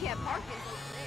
can't park in